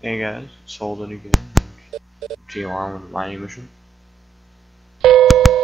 Hey guys, it's Holden again. GR on the mining mission.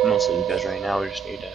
Mostly because right now we just need to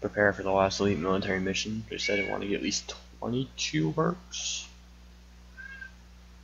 prepare for the last elite military mission. They said I want to get at least 22 Hercs.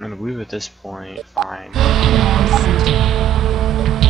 And I believe at this point, fine.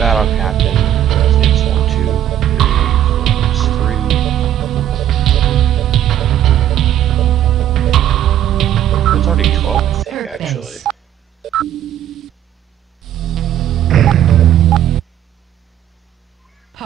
Battle captain.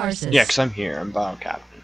Parses. Yeah, because I'm here. I'm battle captain.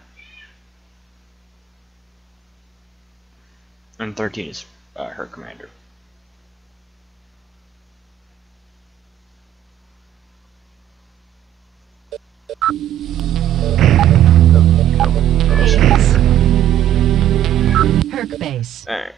And 13 is uh, her commander. Herc base. Alright.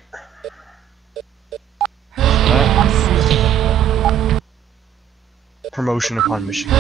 Promotion upon mission.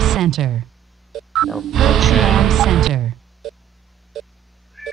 Center. No Command center.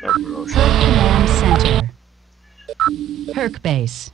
No promotion. Command center. Herc base.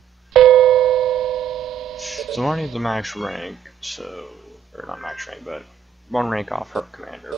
So already at the max rank, so or not max rank, but one rank off her commander.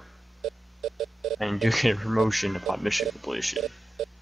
And you get a promotion upon mission completion.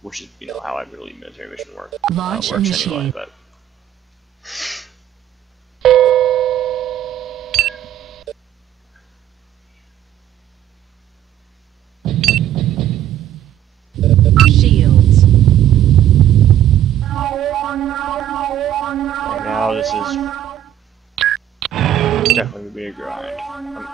Which is, you know, how I really military mission work. Launch uh, works initiate. anyway, but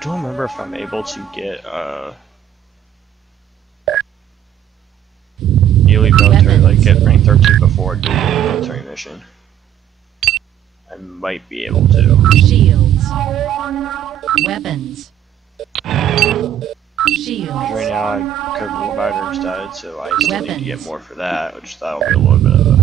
don't remember if I'm able to get uh elite military, like get rank 13 before doing the military mission. I might be able to. Shields. Weapons. Shields. Right now, I could war fighters died, so I still need to get more for that, which that'll be a little bit of a.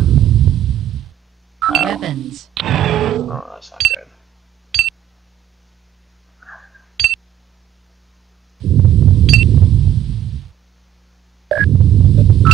Weapons. Oh, that's not good.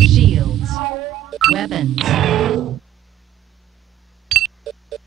Shields. Weapons.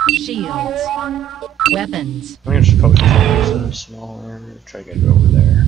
Shields. Weapons. I'm gonna just post these in a smaller, try to get it over there.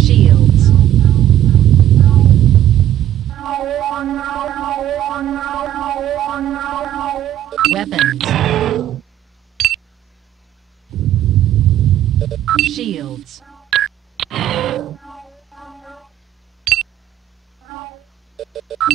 Shields. Weapons. Shields.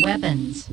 Weapons.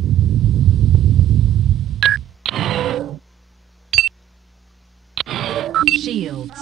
Shields.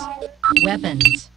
Weapons.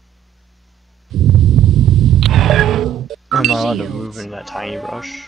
I'm not allowed to move into that tiny brush.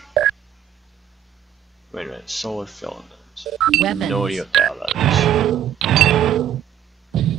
Wait a minute, solar filaments. Weapons. No idea what the hell that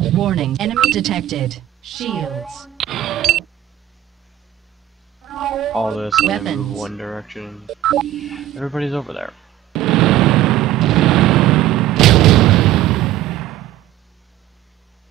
is. Warning. Enemy detected. Shields. All this, Weapons. one direction. Everybody's over there.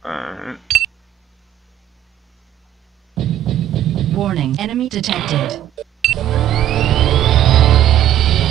Alright. Warning. Enemy detected. Alright,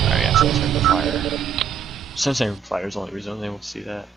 yeah, sensor the fire. Sensor fire is the only reason they won't see that.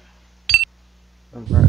Alright.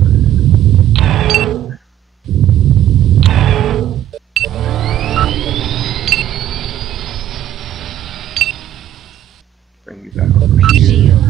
Shields.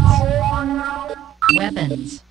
Weapons.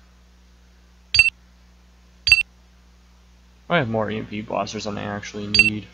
I have more EMP blasters than I actually need.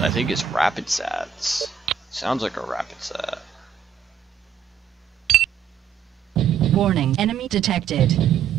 I think it's rapid sats. Sounds like a rapid sat. Warning. Enemy detected.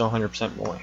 To 100% more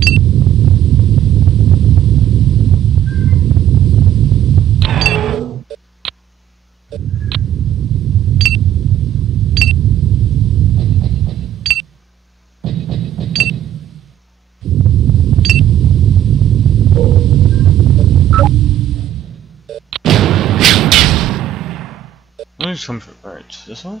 from alright, this one?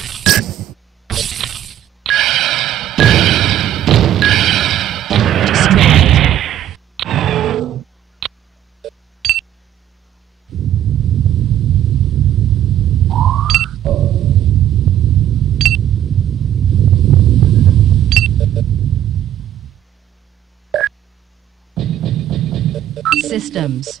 Systems.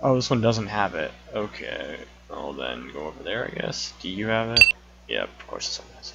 Oh, this one doesn't have it. Okay. I'll then go over there I guess. Do you have it? Yep, of course this one has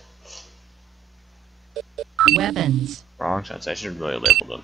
it. Weapons. Wrong sense, I should really label them.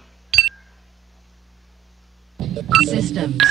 Systems.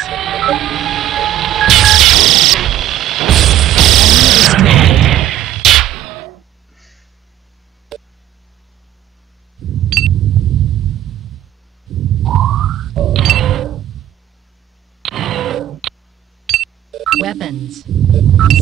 Weapons.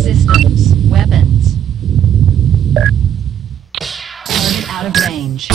Systems. Weapons. Target out of range.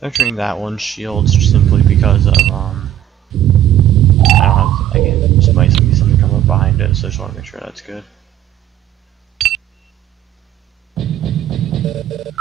Entering that one shields simply because of um I don't have again there might be something come up behind it, so I just want to make sure that's good.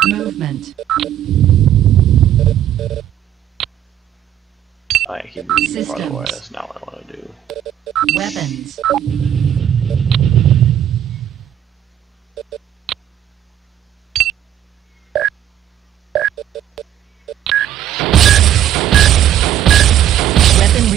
Movement. I keep reading by the way, Systems. that's not what I want to do. Weapons.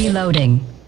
Reloading.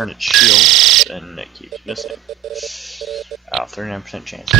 Turn its shield, and it keeps missing. Uh, 39% chance.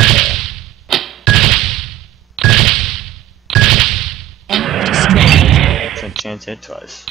Enemy spotted. Percent chance hit twice.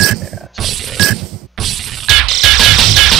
Yeah.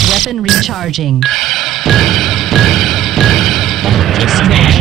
Weapon recharging. Just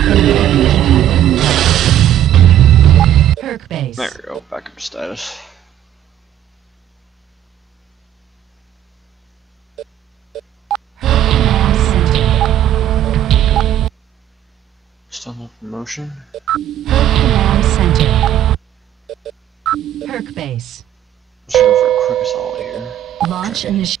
Let's go for a here. Launch initiated.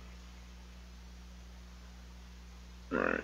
Alright.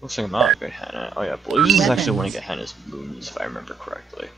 Looks like I'm not a good Henna. Oh yeah, Blues is actually one of Weapons. Henna's moons, if I remember correctly.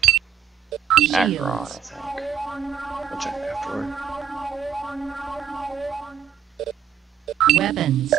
Akron, I think. I'll check afterward. Weapons.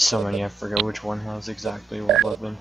So many, I forget which one has exactly what weapon.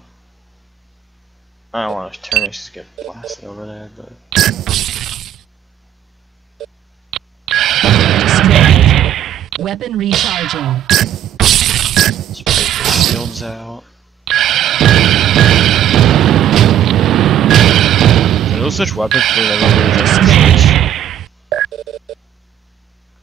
I don't want to turn it just get blasted over there, but Display. Weapon recharging. let's the shields out. Are those such weapons for the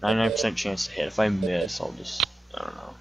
rubber 99% chance to hit. If I miss, I'll just, I don't know.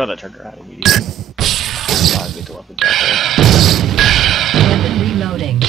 Glad that turned around immediately. I'll get the weapon back there. Weapon reloading.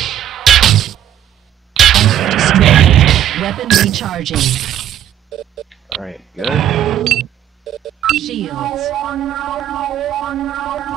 Weapon recharging. Alright, good. Shields.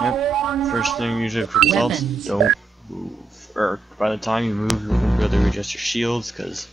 Yep. First thing usually for results, don't move. Or by the time you move, you won't really readjust your shields because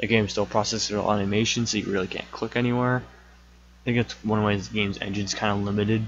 the game still processes all animation, so you really can't click anywhere. I think it's one way the game's engine's kind of limited,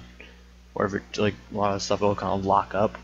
or if it, like a lot of stuff will kind of lock up.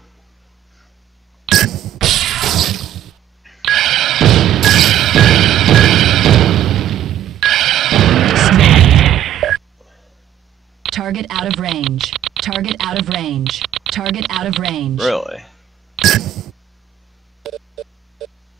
Target out of range. Target out of range. Target out of range. Really?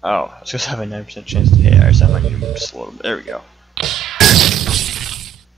Oh, I just have a 9% chance to hit. I just have my new move just a little bit. There we go.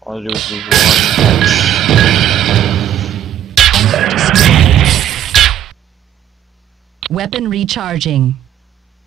All I do is move one. Weapon recharging.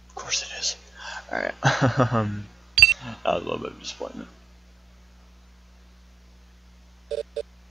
Of course it is. Alright. um, that was a little bit of disappointment.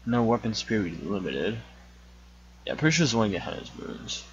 No weapon speed limited. Yeah, I'm pretty sure it's one get moons.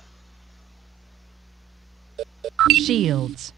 Shields. Shields.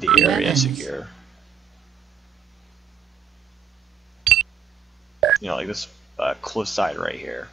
The area Weapons. secure. You know, like this uh, cliff side right here.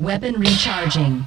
Weapon recharging.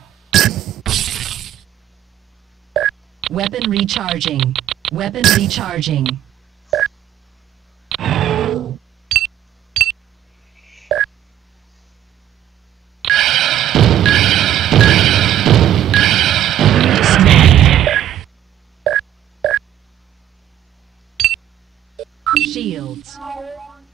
Weapon recharging. Weapon recharging.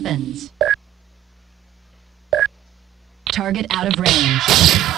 Weapons. Target out of range.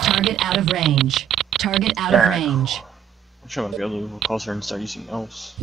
Target out of range. Target out of range. I'm sure I'll be able to move her and start using else.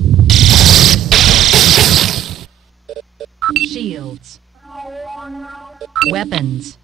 Shields. Weapons.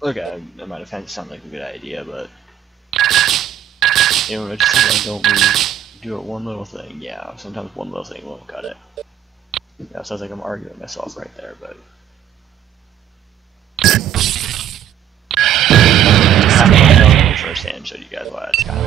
Look, I, I might have had it sound like a good idea, but you know, it's like, don't we do it one little thing? Yeah, sometimes one little thing won't cut it. Yeah, sounds like I'm arguing myself right there, but. Know it showed you guys why that's kind of.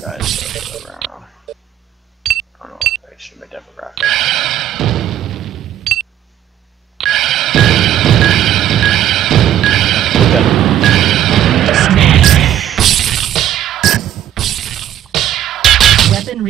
Guys, whatever, I don't know. If I should make demographic.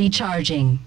Recharging.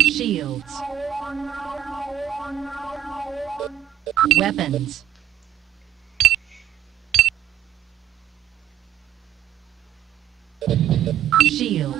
Shields. Weapons. Shields.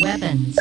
Weapons.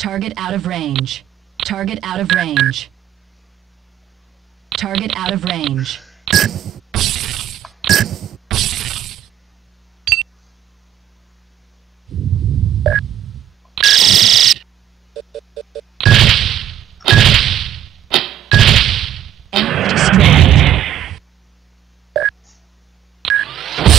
Target out of range. Target out of range. Target out of range.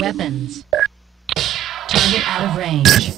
Weapons. Target out of range.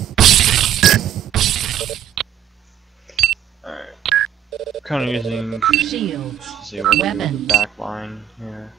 Alright. Kind of using Shields. see what we the Weapons. back line here.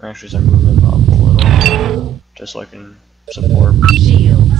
Actually, I'm moving up a little, just so I can support. Shields.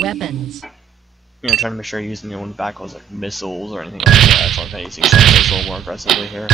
Weapons. You know, trying to make sure I'm using the one back was like missiles or anything like that. So I'm kind of using sensors a little more aggressively here.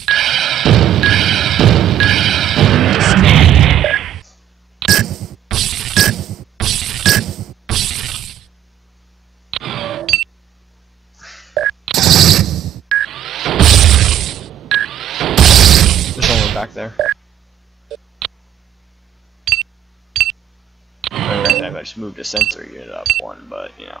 I just moved a sensor unit up one, but you know,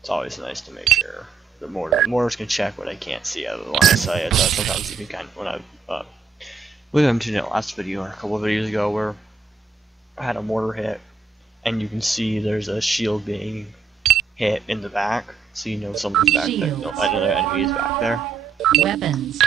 it's always nice to make sure the mortar the mortars can check what I can't see out of the line of sight. So sometimes you can kind of when I uh, we mentioned it last video or a couple of videos ago where I had a mortar hit, and you can see there's a shield being hit in the back, so you know someone's back there. No, another enemy is back there. Weapons.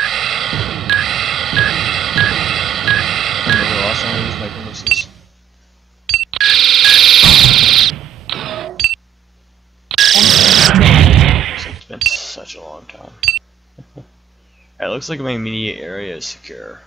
It looks like my immediate area is secure.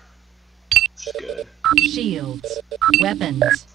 Which is good. Shields. Weapons.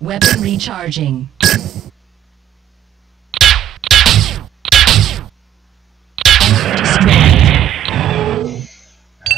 Weapon recharging.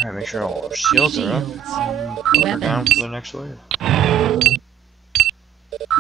Alright, make sure all our shields are up. Put her down Weapons. for the next wave.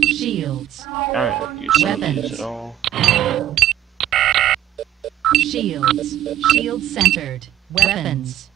Shields. Alright, use some of these Weapons. at all. Shields. Shields centered. Weapons.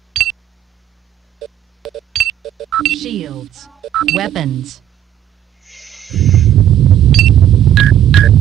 Shields. Weapons.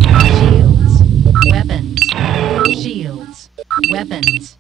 Shields. Weapons. Shields. Weapons.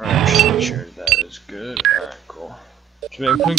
Alright, sure that is good. Alright, cool. Should be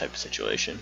type of situation.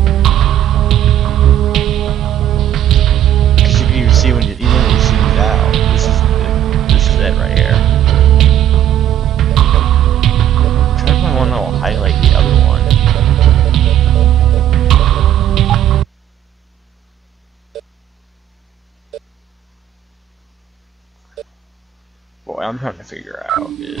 Boy, I'm trying to figure out is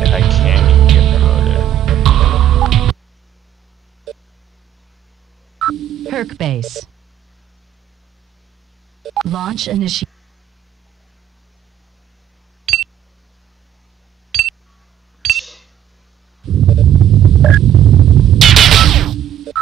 if I can get promoted. Herc base. Launch initiate.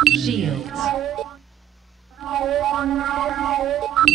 Shields.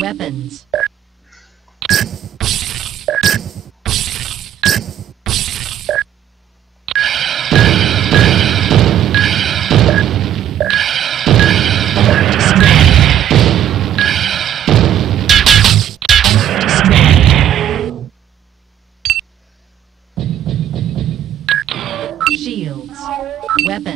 Weapons.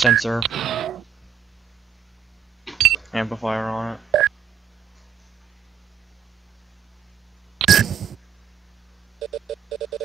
sensor amplifier on it.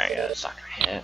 I got a soccer hit.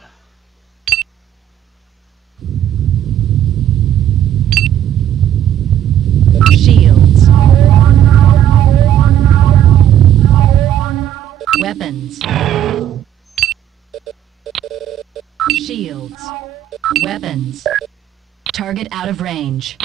target out of range.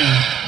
Yeah.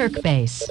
Herc Base.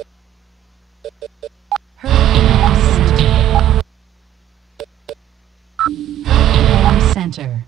Center.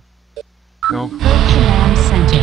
No. command Center.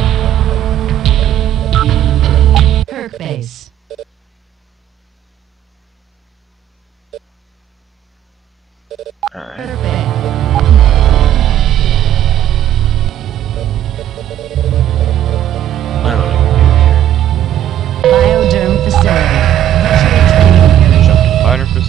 Herc base. All right.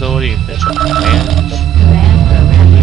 and bench commands.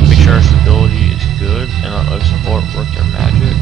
Make sure our stability is good and let life support work their magic.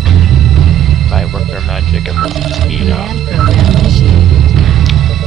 By work their magic, I'm looking speed up.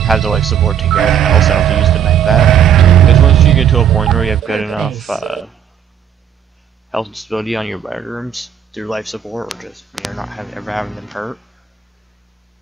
Have the life support together and also have to use the med back. Because once you get to a point where you have good enough uh, health and stability on your Bioderms through life support or just you know, not have, ever having them hurt,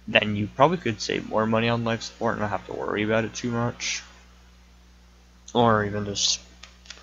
then you probably could save more money on life support and not have to worry about it too much or even just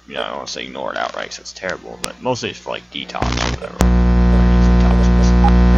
you know, I don't want to say ignore it outright because it's terrible, but mostly it's for like detox or whatever.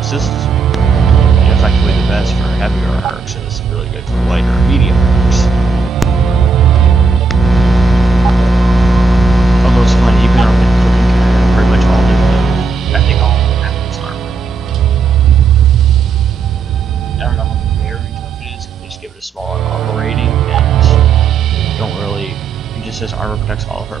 protects all of her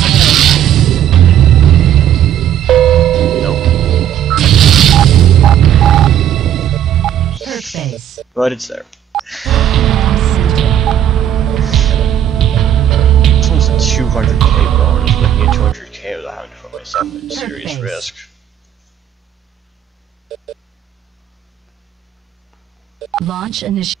Launch initiative.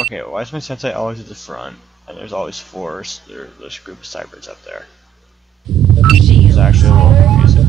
Okay, why is my sensei always at the front? And there's always four, s- there, there's a group of cybrids up there. It's actually a little confusing.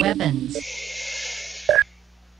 Weapons.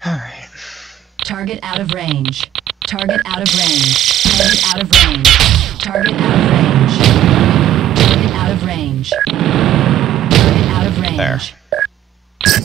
Alright. Target out of range. Target out of range. Target out of range. Target out of range. Target out of range. Target out of range. There.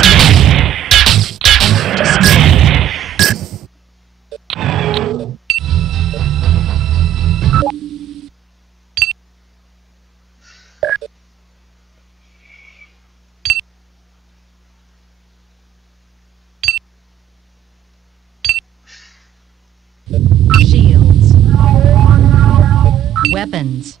Weapons.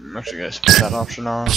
I'm actually gonna put that option on.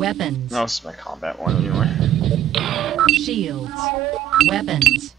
Weapons. No, this is my combat one anyway. Shields. Weapons.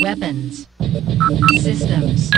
Weapons. Systems.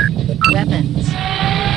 Weapons.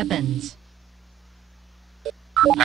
Weapons. Okay,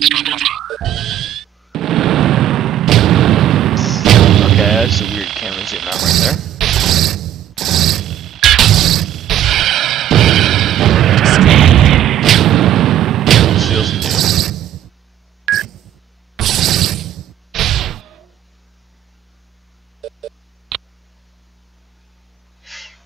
that's a weird camera zoom out right there.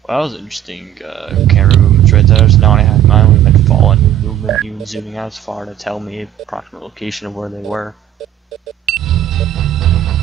Well, that was interesting uh, camera movements right there. So now I have my movement falling movement, even zooming out as far to tell me approximate location of where they were.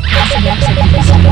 Passive exit received.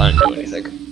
I didn't do anything.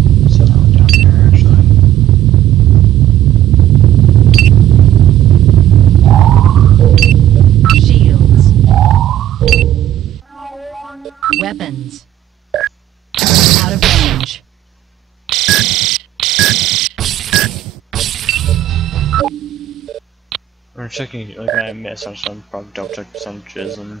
Checking, like, I missed on some, probably double check percentages and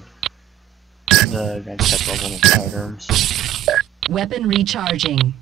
the advanced tech level of patterns. Weapon recharging.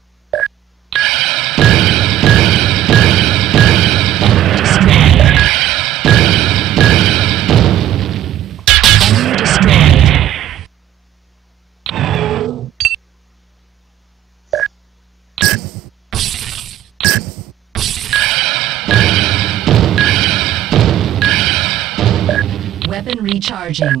Recharging.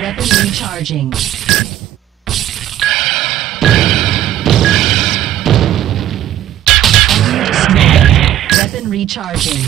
Weapon recharging. Weapon recharging.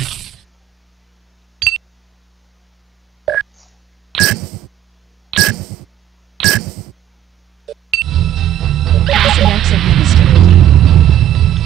SMX administered.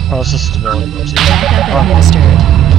Oh, just stability. Backup administered.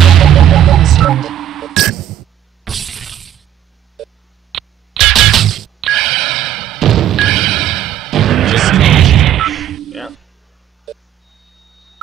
Backup administered.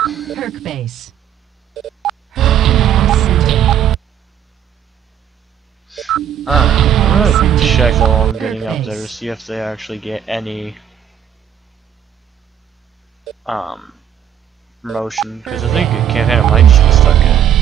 Herc base. Uh, I'm gonna check while I'm getting up there to see if they actually get any um promotion because I think campaign might just be stuck in.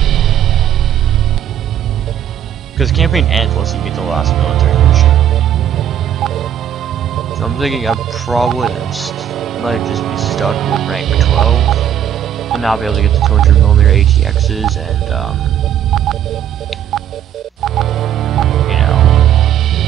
Because campaign ends once you get the last military mission. So I'm thinking I'm probably just, might just be stuck with rank 12 and not be able to get the 200 millimeter ATXs and um, you know,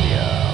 the, uh,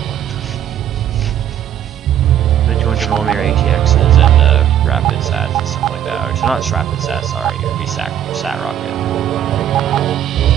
the 200 millimeter ATXs and the rapid sats and stuff like that. Or, not just rapid sats, sorry, it would be sat, sat rocket.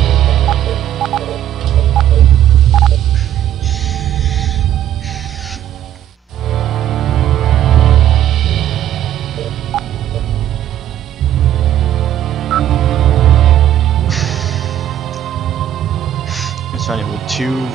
Two,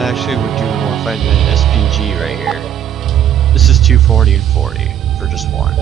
actually would do more fighting than SPG right here. This is 240 and 40 for just one.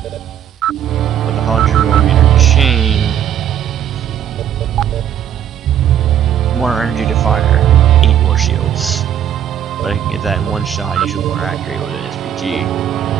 With a 100 millimeter chain, more energy to fire, 8 more shields. But I can get that in one shot, usually more accurate with an SPG.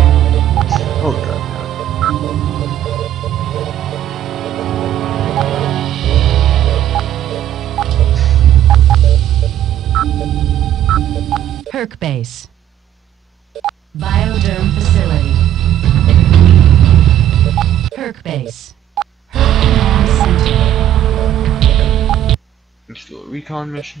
Recon mission.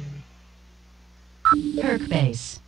Herc base.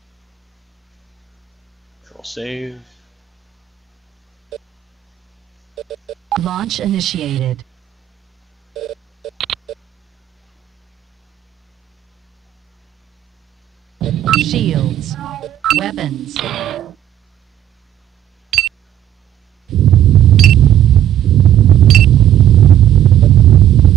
Control save. Launch initiated. Shields. Weapons.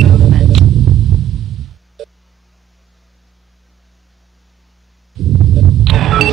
Movement.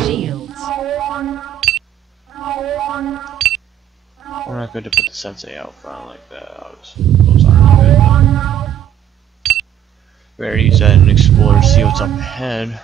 Shields. We're not good to put the sensei out front like that. I was. We already use that and explore, see what's up ahead.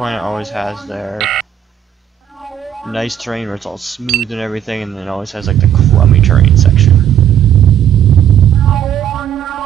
Planet always has their nice terrain where it's all smooth and everything, and then always has like the crummy terrain section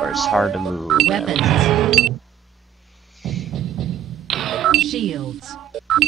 where it's hard to move. Weapons. Shields.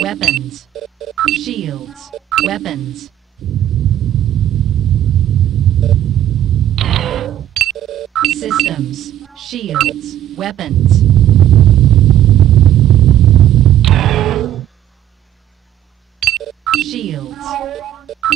Weapons. Shields. Weapons. Systems. Shields. Weapons.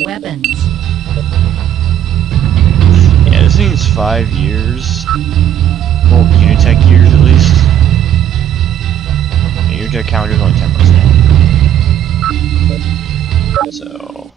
Weapons. Yeah, this thing's five years. Well, Unitech years at least. Yeah, Unitech calendar's only 10 months now. So.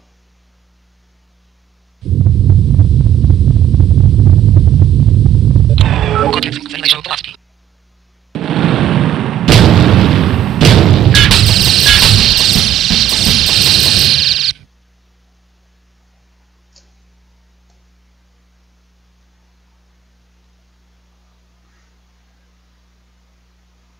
Two still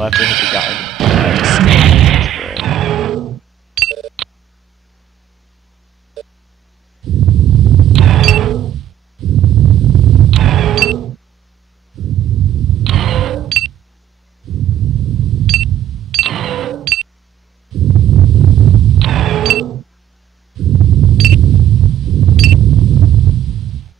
left to hit the guy.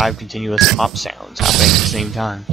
Five continuous pop sounds happening at the same time.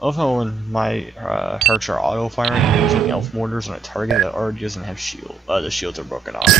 I when my uh, Hercs are auto firing, I'm using elf mortars on a target that already doesn't have shield. Uh, the shields are broken off.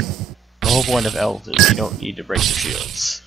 The whole point of elf is you don't need to break the shields.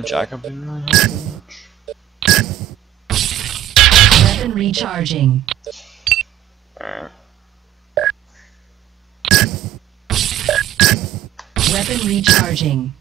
Uh, Jacob didn't really have too much. Weapon recharging. Alright. Weapon recharging.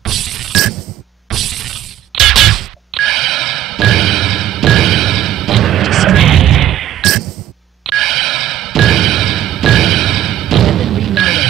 Weapon reloading.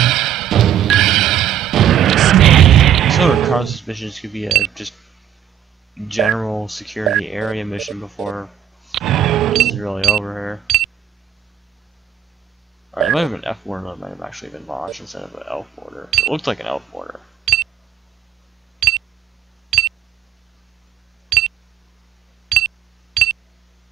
So missions could be a just general security area mission before this is really over here. Alright, it might have been F mortar that might have actually been launched instead of an elf mortar. It looked like an elf mortar.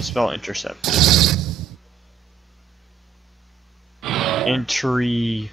you spell intercept? Entry.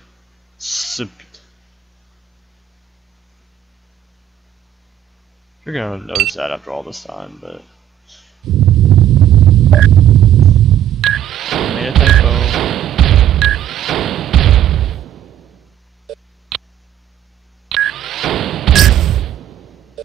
You're gonna notice that after all this time, but.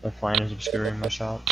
The plan is obscuring my shot.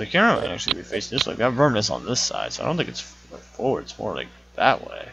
So you can't really actually be facing this way. We have Verminus on this side, so I don't think it's forward. It's more like that way.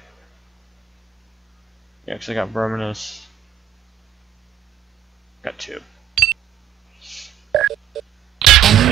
Yeah, actually, got Verminus. Got two.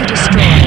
Destroyed.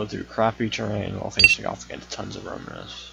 Go through crappy terrain while facing off against tons of Romanos.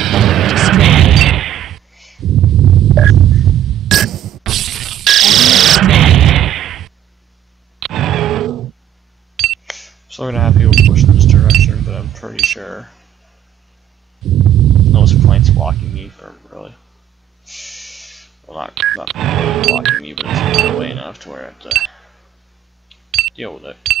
Deal with it.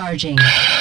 Weapon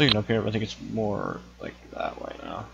You can up here, but I think it's more like that way now.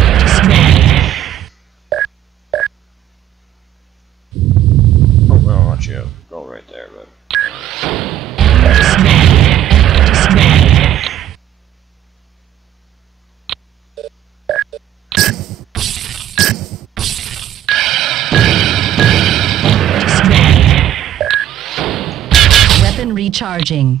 Weapon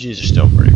SPGs are still pretty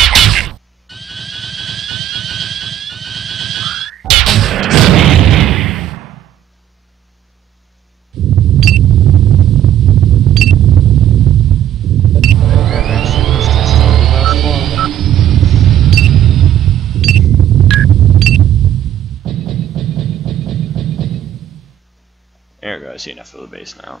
now.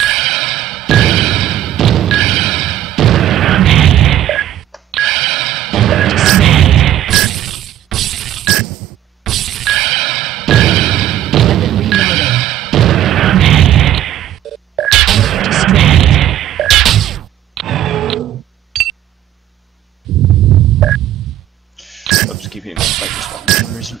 Like this one for.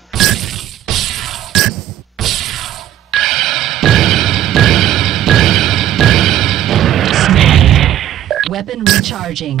Weapon recharging.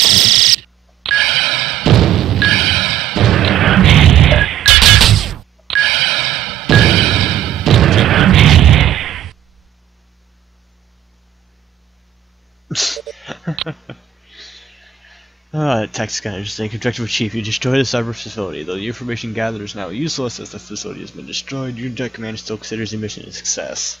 Uh, text kind of saying, Objective Chief, you destroyed the cyber facility. Though the information gathered is now useless as the facility has been destroyed, your jet command still considers the mission a success.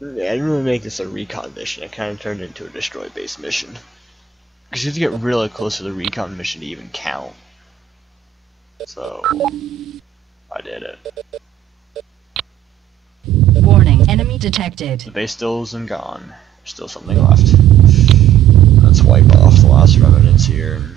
I didn't really make this a recon mission. It kind of turned into a destroy base mission. Because you have to get really close to the recon mission to even count. So, I did it. Enemy detected. The base still isn't gone. There's still something left. Let's wipe off the last remnants here. And...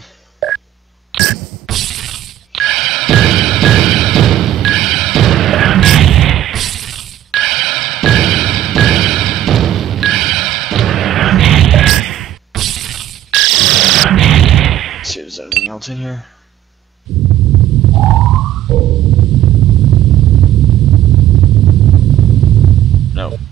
See if there's anything else in here.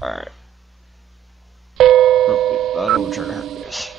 No. Alright. Oh, that'll return Hercules.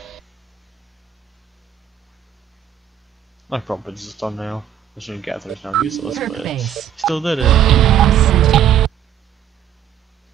My problem is this thumbnail. Mission gather is now useless, Herc but base. still did it.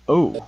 Oh,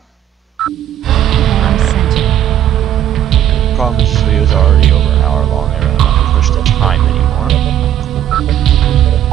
problem is this video is already over an hour long. I really not gonna push the time anymore.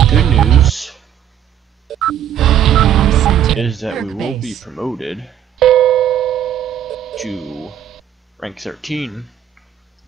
Good news is that we Herc will be promoted to rank 13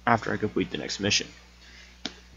after I complete the next mission.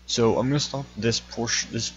So I'm gonna stop this portion, this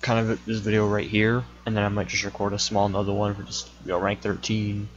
kind of this video right here, and then I might just record a small another one for just you know rank 13,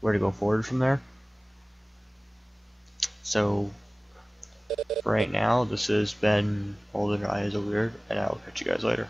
where to go forward from there. So for right now, this has been Older Eyes a Weird, and I'll catch you guys later.